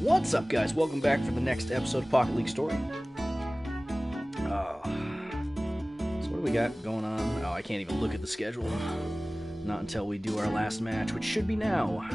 What's up, guys? Welcome back for the next episode of Pocket League Story. Oh. So, what do we got going on? Oh, I can't even look at the schedule. Not until we do our last match, which should be now.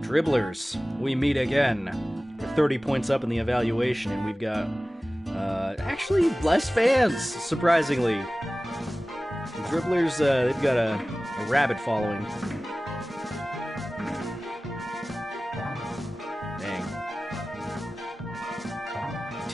Dribblers, we meet again. We're 30 points up in the evaluation, and we've got uh, actually less fans, surprisingly. Dribblers, uh, they've got a, a rabid following.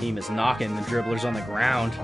Team is knocking the dribblers on the ground.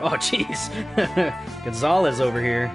oh, jeez. Gonzalez over here.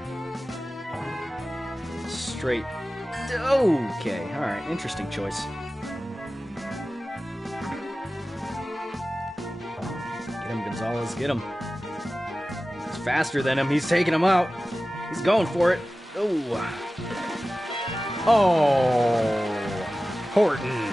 Straight. Okay, alright, interesting choice. Get him, Gonzalez, get him. He's faster than him, he's taking him out. He's going for it. Oh. Oh. Horton.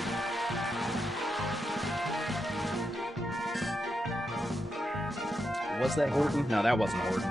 Was that Horton? No, that wasn't Horton.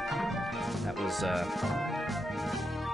That was, uh,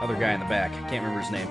other guy in the back. Can't remember his name.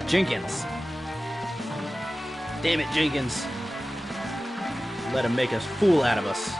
Jenkins. Damn it, Jenkins. Let him make a fool out of us.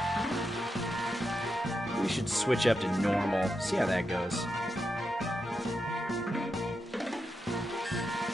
We should switch up to normal. See how that goes.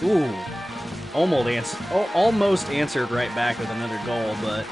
Ooh. Almost, ans- almost answered right back with another goal, but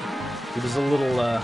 he was a little, uh,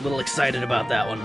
little excited about that one.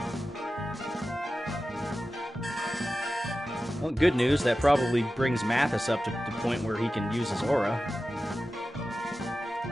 Well, good news, that probably brings Mathis up to the point where he can use his aura.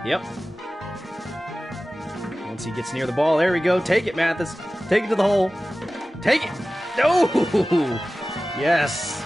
Yep. Once he gets near the ball, there we go. Take it, Mathis. Take it to the hole. Take it. No! Yes.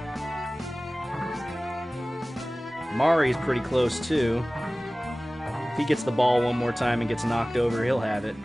Mari's pretty close, too. If he gets the ball one more time and gets knocked over, he'll have it.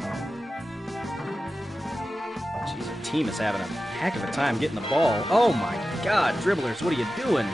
Jeez, our team is having a heck of a time getting the ball. Oh my god, dribblers, what are you doing?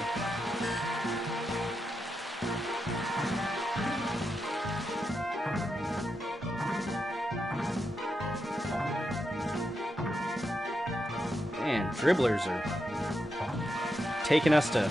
Man, dribblers are taking us to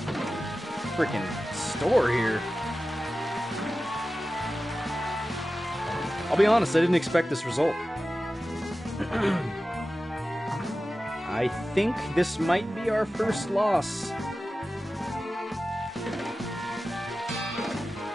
freaking store here. I'll be honest, I didn't expect this result. I think this might be our first loss.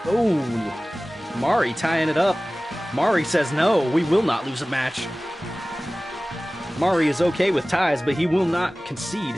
Oh, Mari tying it up. Mari says no, we will not lose a match. Mari is okay with ties, but he will not concede.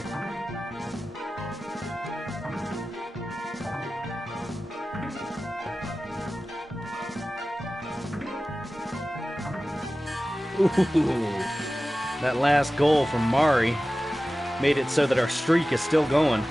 That last goal from Mari made it so that our streak is still going.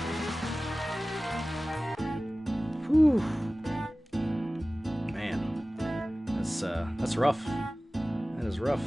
Whew. Man, that's uh, that's rough. That is rough.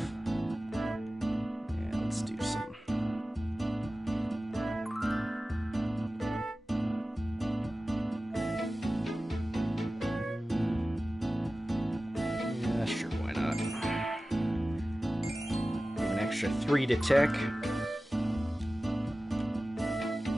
To tech.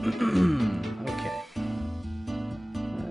okay.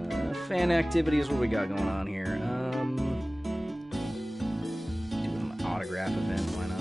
Uh, fan activities, what we got going on here? Um, doing an autograph event, why not?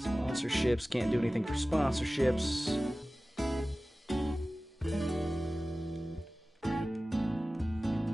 Sponsorships, can't do anything for sponsorships.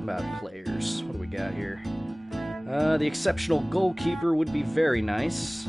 About players, what do we got here? Uh, the exceptional goalkeeper would be very nice.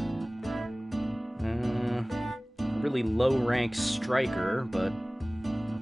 Low rank striker, but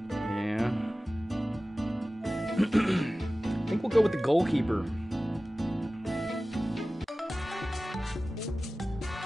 yeah. I think we'll go with the goalkeeper.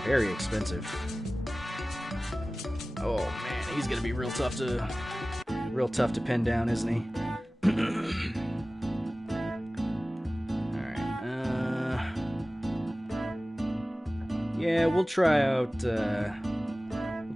Very expensive. Oh man, he's gonna be real tough to real tough to pin down, isn't he? Alright, uh Yeah, we'll try out uh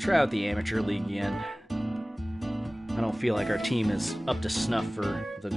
try out the amateur league again. I don't feel like our team is up to snuff for the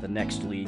the next league.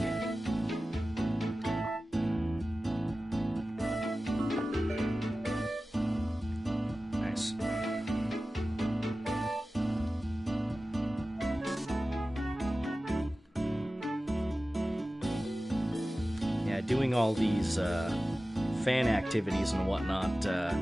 Nice. Yeah, doing all these uh, fan activities and whatnot uh,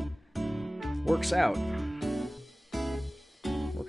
works out.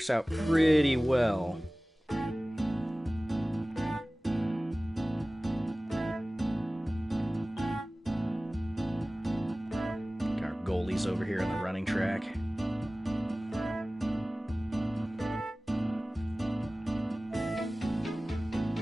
Works out pretty well. Our goalies over here on the running track.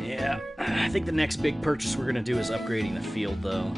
Yeah, I think the next big purchase we're going to do is upgrading the field, though.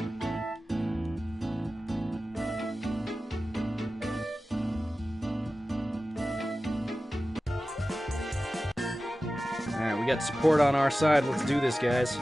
Got support on our side. Let's do this, guys.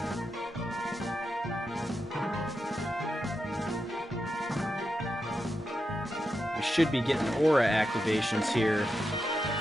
We should be getting aura activations here.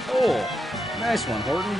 Oh, nice one, Horton.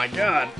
My god!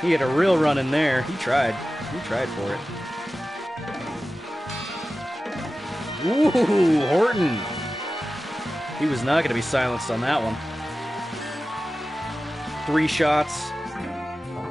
he had a real run in there. He tried. He tried for it. Ooh, Horton! He was not going to be silenced on that one. Three shots,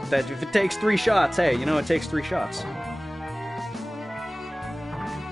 that if it takes three shots, hey, you know it takes three shots.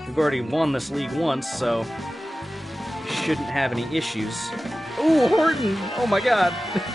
We've already won this league once, so shouldn't have any issues. Ooh, Horton! Oh my god.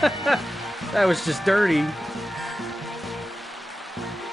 that was just dirty.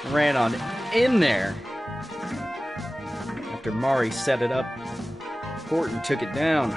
Ran on in there. After Mari set it up, Horton took it down.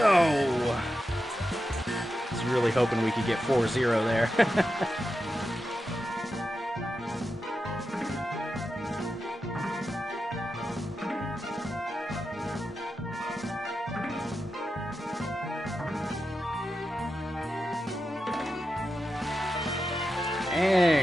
Oh! I was really hoping we could get 4-0 there.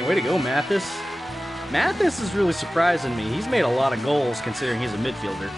way to go, Mathis. Mathis is really surprising me. He's made a lot of goals considering he's a midfielder.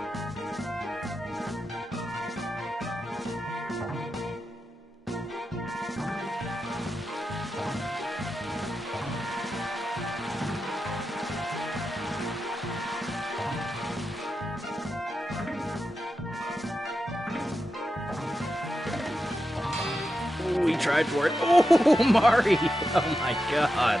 Oh, Mari! Oh my god.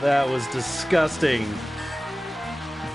That was disgusting.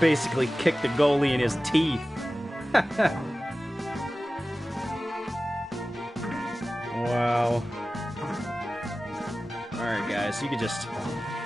Basically kicked the goalie in his teeth. wow. Alright guys, you could just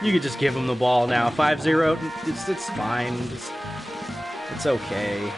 you could just give him the ball now. 5-0, it's it's fine. It's, it's okay.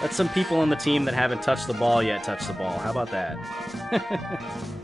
Let some people on the team that haven't touched the ball yet touch the ball. How about that?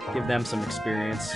Give them some experience.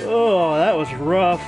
Oh, that was rough.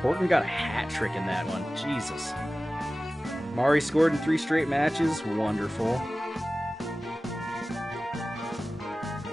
Horton got a hat trick in that one. Jesus. Mari scored in three straight matches. Wonderful.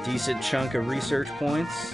Decent chunk of research points.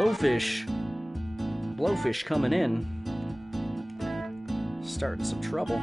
Blowfish. Blowfish coming in. Starting some trouble.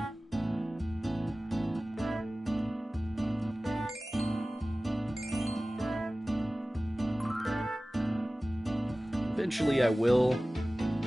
Eventually I will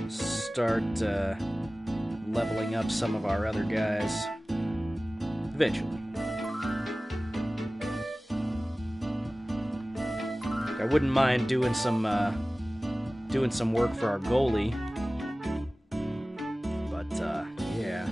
start uh, leveling up some of our other guys. Eventually. I wouldn't mind doing some uh, doing some work for our goalie. But uh, yeah,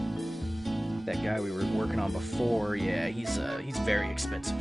that guy we were working on before, yeah, he's uh, he's very expensive.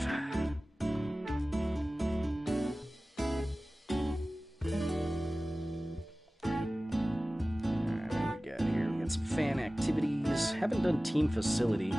Haven't done team facility.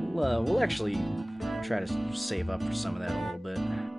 We'll, uh, we'll actually try to save up for some of that a little bit.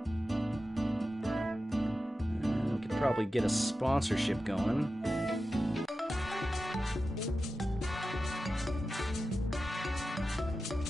Probably get a sponsorship going.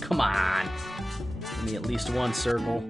Come on. Give me at least one circle,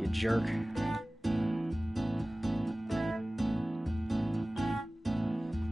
you jerk.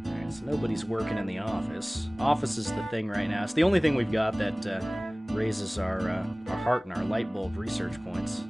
Alright, so nobody's working in the office. Office is the thing right now. It's the only thing we've got that uh, raises our, uh, our heart and our light bulb research points.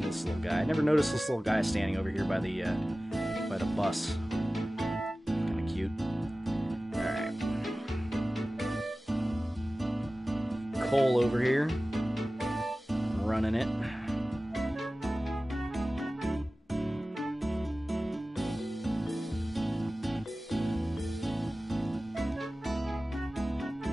This little guy. I never noticed this little guy standing over here by the, uh, by the bus. Kinda cute. Alright. Cole over here. Running it.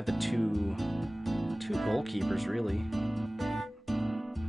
Have the two two goalkeepers really.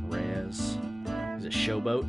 Rez. Is it Showboat?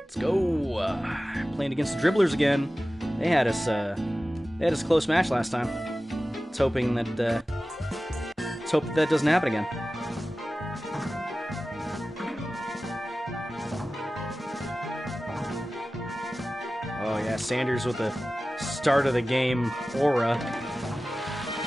Let's go. Uh, playing against the dribblers again. They had us uh, they had us a close match last time. Let's hoping that uh, let's hope that, that doesn't happen again. Oh yeah, Sanders with the start of the game aura.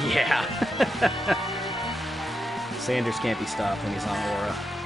Yeah. Sanders can't be stopped when he's on aura.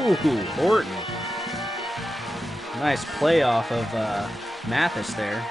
Ooh, Horton. Nice play off of uh, Mathis there.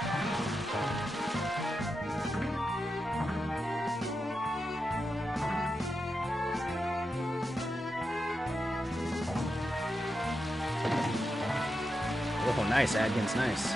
Oh, nice. Adkins, nice.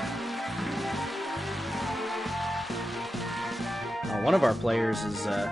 Uh, one of our players is uh,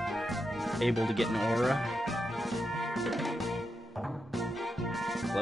able to get an aura.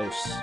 Close.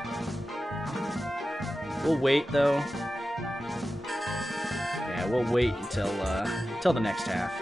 We'll wait though. Yeah, we'll wait until uh, until the next half.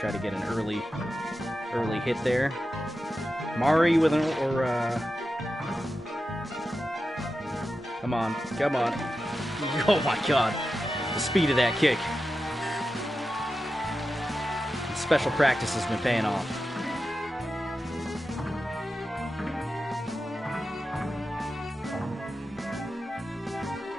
Try to get an early early hit there. Mari with an or uh, come on, come on. Oh my god, the speed of that kick. Special practice has been paying off.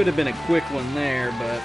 Could have been a quick one there, but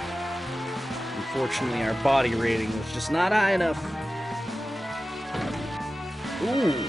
unfortunately our body rating was just not high enough. Ooh.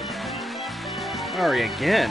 Ari again.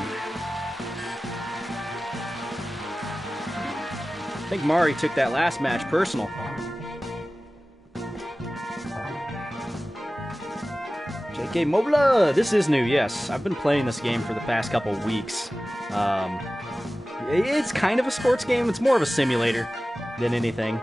I think Mari took that last match personal. JK Mobla! This is new, yes. I've been playing this game for the past couple weeks. Um, it's kind of a sports game. It's more of a simulator than anything.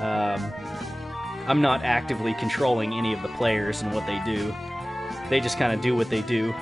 Um, I'm not actively controlling any of the players and what they do. They just kind of do what they do.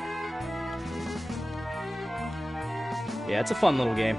Yeah, it's a fun little game.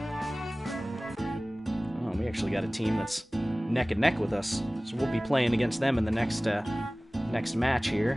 Oh, we actually got a team that's neck and neck with us, so we'll be playing against them in the next uh, next match here.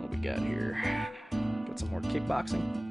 What we got here? Got some more kickboxing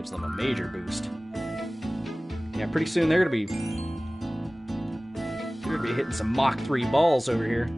gives them a major boost. Yeah, pretty soon they're gonna be they're gonna be hitting some Mach 3 balls over here.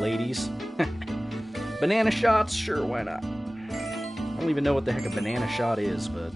Ladies. banana shots? Sure, why not? I don't even know what the heck a banana shot is, but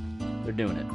they're doing it.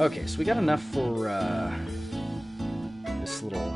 Okay, so we got enough for uh, this little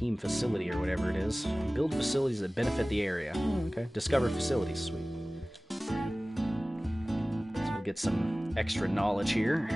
team facility or whatever it is. Build facilities that benefit the area. Oh, okay. Discover facilities. Sweet. So we'll get some extra knowledge here.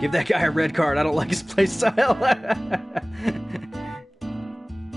Give that guy a red card. I don't like his playstyle.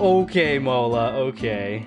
okay, Mola. Okay.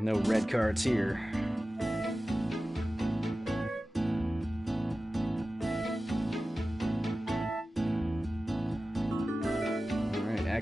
No red cards here.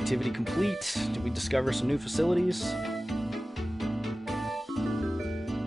Activity complete. Did we discover some new facilities?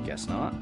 Guess not.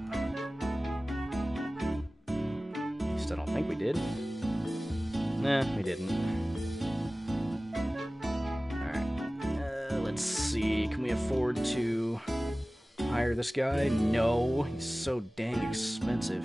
At least I don't think we did. Nah, we didn't. Alright. Uh, let's see. Can we afford to hire this guy? No. He's so dang expensive.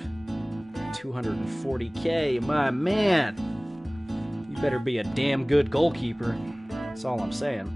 240k, my man! You better be a damn good goalkeeper. That's all I'm saying.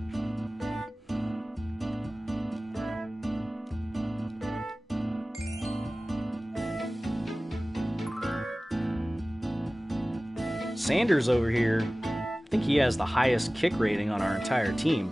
Sanders over here, I think he has the highest kick rating on our entire team.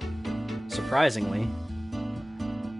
Surprisingly.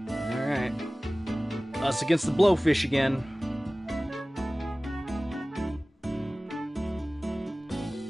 Alright. Us against the Blowfish again.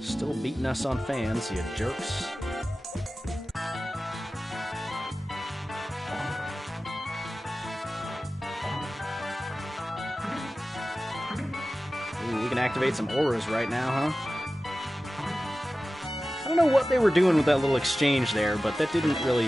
Still beating us on fans, you jerks. Activate some auras right now, huh? I don't know what they were doing with that little exchange there, but that didn't really...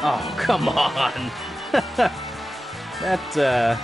Oh, come on! that, uh...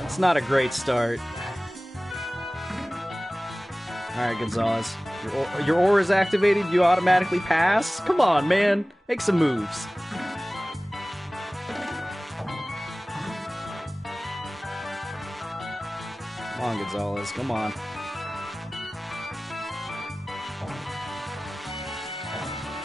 That's not a great start. Alright, Gonzalez. Your, your aura's activated, you automatically pass? Come on, man! Make some moves. Gonzalez, come on.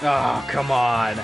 Oh, come on.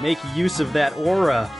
Make use of that aura,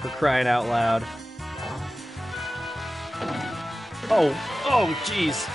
for crying out loud. Oh, oh, jeez.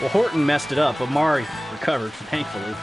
Well, Horton messed it up, but Mari recovered, thankfully.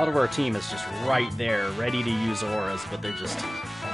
Lot of our team is just right there, ready to use auras, but they're just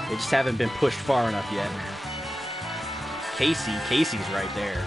they just haven't been pushed far enough yet. Casey, Casey's right there.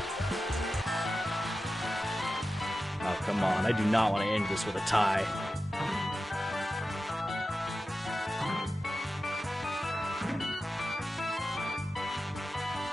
Oh, come on. I do not want to end this with a tie.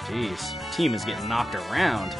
Jeez, team is getting knocked around.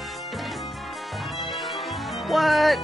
What?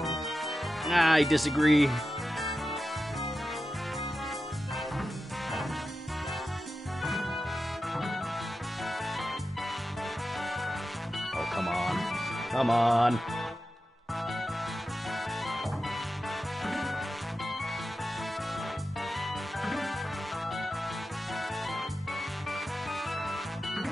I disagree.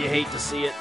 You hate to see it.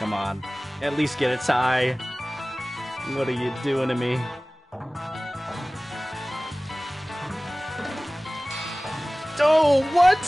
Come on. At least get a tie. What are you doing to me? Oh, what?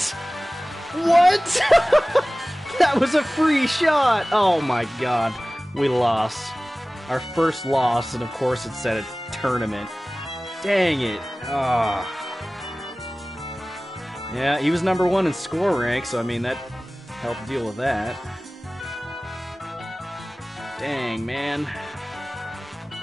What? that was a free shot. Oh my god. We lost. Our first loss, and of course it said a tournament. Dang it. Ah. Yeah, he was number one in score rank, so I mean, that helped deal with that. Dang, man.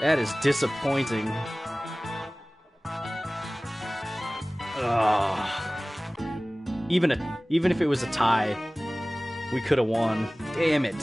That is disappointing. Ugh. Even a, even if it was a tie, we could have won. Damn it.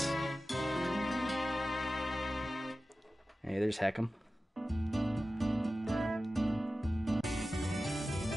Hey, there's Heckham.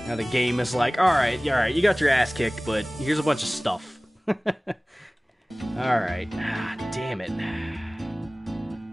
Now the game is like, alright, alright, you got your ass kicked, but here's a bunch of stuff. alright. Ah, damn it.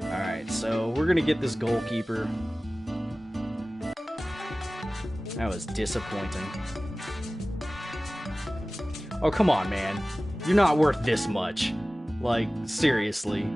Alright, so we're gonna get this goalkeeper. That was disappointing. Oh, come on, man. You're not worth this much. Like, seriously.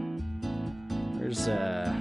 There's, uh...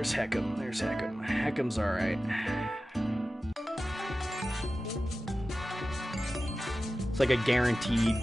where's Heckham? There's Heckham. Heckham's alright. It's like a guaranteed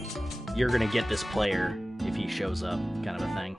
you're gonna get this player if he shows up kind of a thing.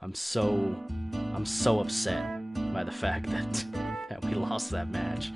I'm so I'm so upset by the fact that that we lost that match.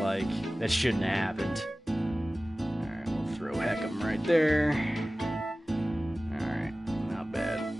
like that shouldn't have happened. Right there. All right, not bad.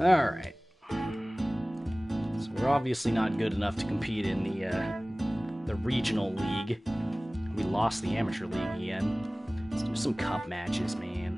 All right. So we're obviously not good enough to compete in the uh, the regional league. We lost the amateur league again. Let's do some cup matches, man.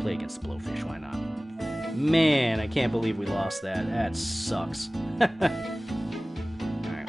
Play against Blowfish, why not? Man, I can't believe we lost that. That sucks. Alright,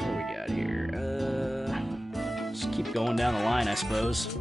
what we got here? Uh, just keep going down the line, I suppose.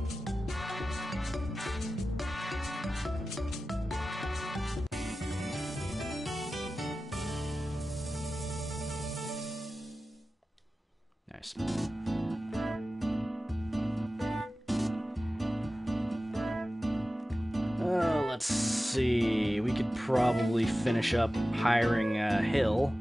Let's see. We could probably finish up hiring uh, Hill.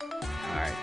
Alright.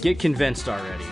Get convinced already.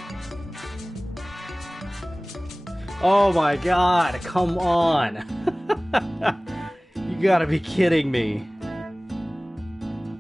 Oh my god, come on! you gotta be kidding me.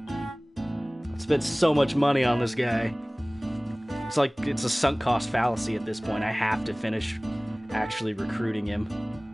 I spent so much money on this guy. It's like it's a sunk cost fallacy at this point. I have to finish actually recruiting him.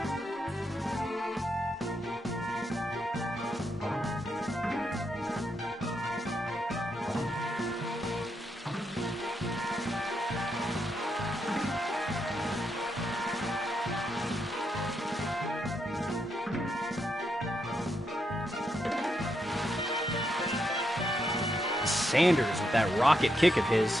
Sanders with that rocket kick of his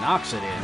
knocks it in.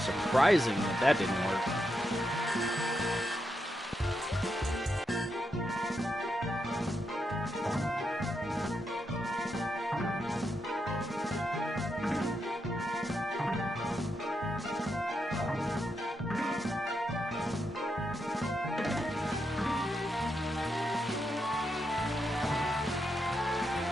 Surprising that that didn't work.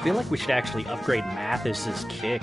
I feel like we should actually upgrade Mathis's kick.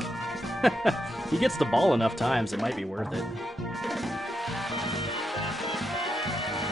he gets the ball enough times, it might be worth it.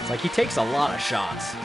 It's like he takes a lot of shots.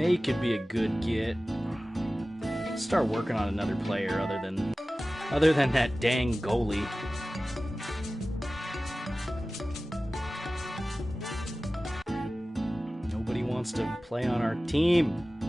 May could be a good get. Start working on another player other than other than that dang goalie. Nobody wants to play on our team.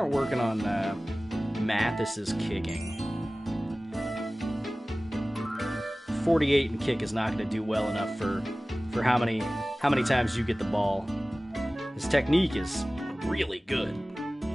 Start working on uh, Mathis's kicking. 48 and kick is not going to do well enough for for how many how many times you get the ball. His technique is really good.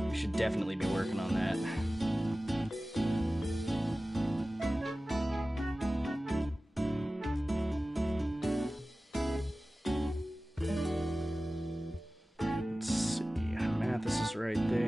We should definitely be working on that. Let's see. Mathis is right there.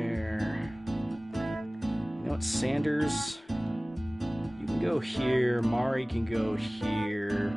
What? Sanders. You can go here. Mari can go here.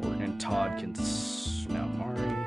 Horton and Todd can. S- no, Mari.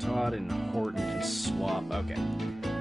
Todd and Horton can swap. Okay.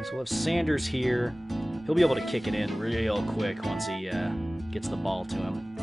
So we'll have Sanders here. He'll be able to kick it in real quick once he uh, gets the ball to him.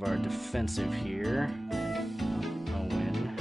Of our defensive here. Owen.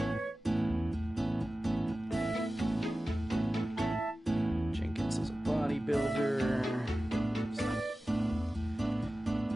Jenkins is a bodybuilder.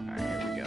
Alright, here we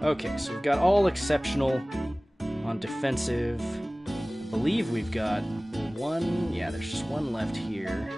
go. Okay, so we've got all exceptional on defensive. I believe we've got one. Yeah, there's just one left here.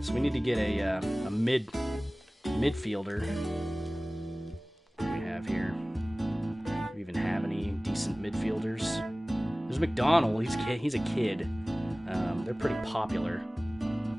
So we need to get a uh, a mid midfielder. We have here? Do we even have any decent midfielders? There's McDonald. He's. He's a kid. Um, they're pretty popular.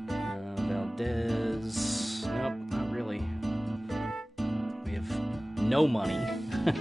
Uh, Valdez. Nope, not really. We have no money. All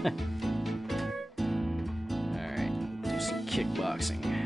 right, do some kickboxing.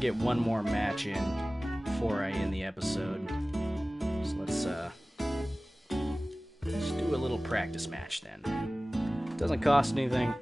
Get one more match in before I end the episode. So let's uh let's do a little practice match then. Doesn't cost anything.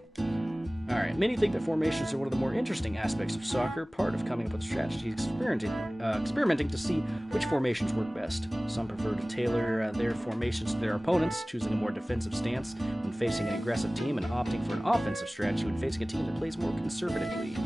Many think that formations are one of the more interesting aspects of soccer, part of coming up with strategies, experimenting, uh, experimenting to see which formations work best. Some prefer to tailor uh, their formations to their opponents, choosing a more defensive stance when facing an aggressive team and opting for an offensive strategy when facing a team that plays more conservatively.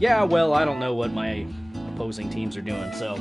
Yeah, well, I don't know what my opposing teams are doing, so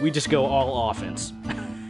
we just go all offense.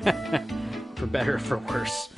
for better or for worse.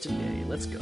Today. Let's go.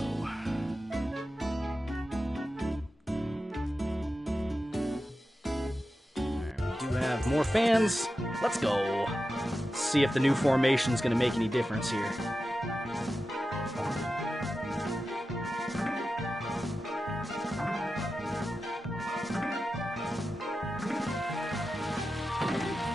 We do have more fans. Let's go. see if the new formation is going to make any difference here.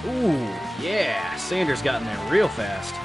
Ooh, yeah. Sanders got in there real fast.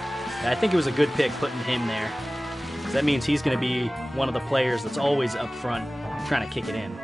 I think it was a good pick putting him there. That means he's going to be one of the players that's always up front trying to kick it in.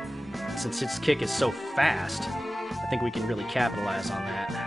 Since his kick is so fast, I think we can really capitalize on that.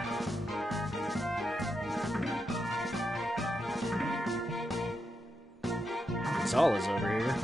Gonzalez over here.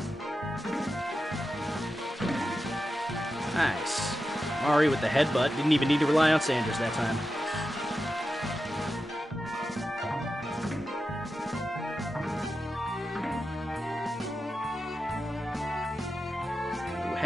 Nice. Mari with the headbutt. Didn't even need to rely on Sanders that time.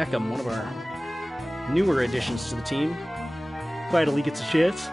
Beckham, one of our newer additions to the team, finally gets a chance.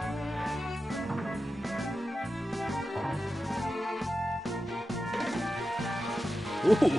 Ooh,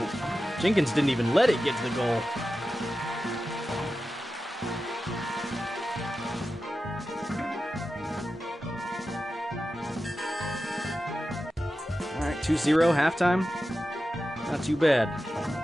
Jenkins didn't even let it get to the goal. All right, 2-0 halftime. Not too bad.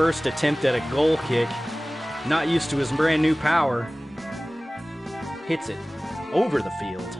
First attempt at a goal kick. Not used to his brand new power. Hits it over the field.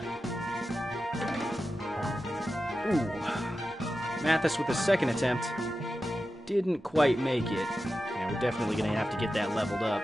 Ooh. Mathis with his second attempt. Didn't quite make it. Yeah, we're definitely going to have to get that leveled up.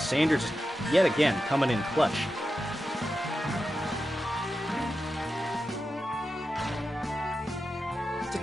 Sanders yet again coming in clutch.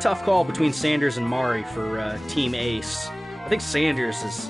Tough call between Sanders and Mari for uh, Team Ace. I think Sanders is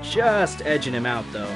just edging him out, though.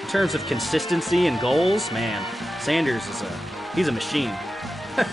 In terms of consistency and goals, man, Sanders is a he's a machine.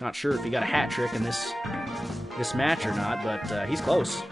Not sure if he got a hat trick in this this match or not, but uh, he's close.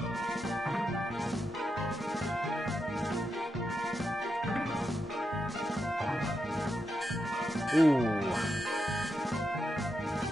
Ooh.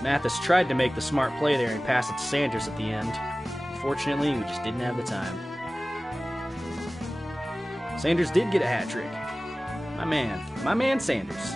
Mathis tried to make the smart play there and pass it to Sanders at the end. Fortunately, we just didn't have the time. Sanders did get a hat trick. My man. My man Sanders.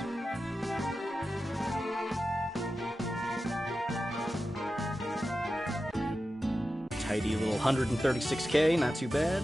Tidy little 136k, not too bad.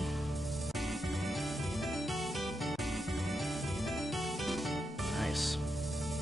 Nice.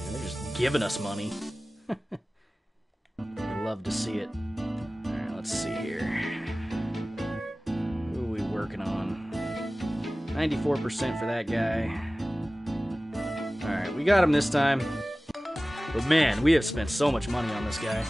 And they're just giving us money. To see it. Alright, let's see here. Who are we working on? 94% for that guy. Alright, we got him this time. But man, we have spent so much money on this guy.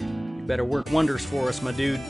You better work wonders for us, my dude.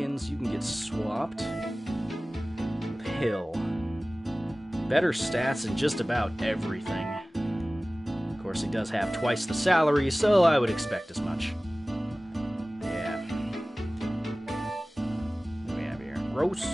You can get swapped with Hill. Better stats in just about everything. Of course, he does have twice the salary, so I would expect as much. Yeah. What do we have here? Gross?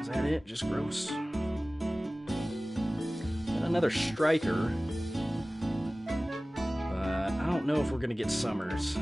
Is that it? Just gross? Got another striker. But I don't know if we're gonna get Summers.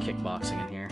Kickboxing in here.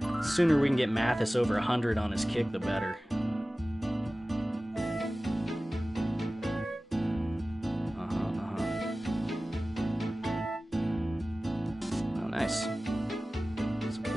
The sooner we can get Mathis over 100 on his kick, the better. Uh-huh, uh-huh. Oh, nice.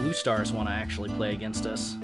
Blue Stars want to actually play against us.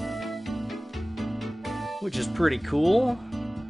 Which is pretty cool.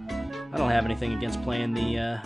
I don't have anything against playing the uh,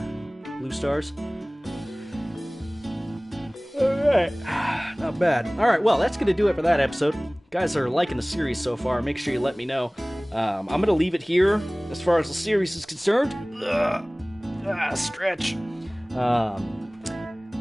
Blue Stars. Alright. Not bad. Alright, well, that's going to do it for that episode. Guys are liking the series so far. Make sure you let me know. Um, I'm going to leave it here as far as the series is concerned. Ugh. Ah, stretch. Um,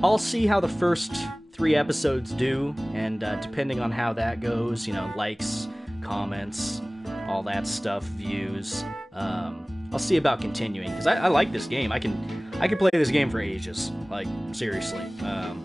I'll see how the first three episodes do, and uh, depending on how that goes, you know, likes, comments, all that stuff, views. Um, I'll see about continuing because I, I, like this game. I can I can play this game for ages. Like seriously, um,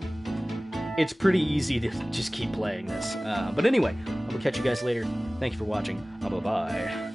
it's pretty easy to just keep playing this. Uh, but anyway, I will catch you guys later. Thank you for watching. Bye bye.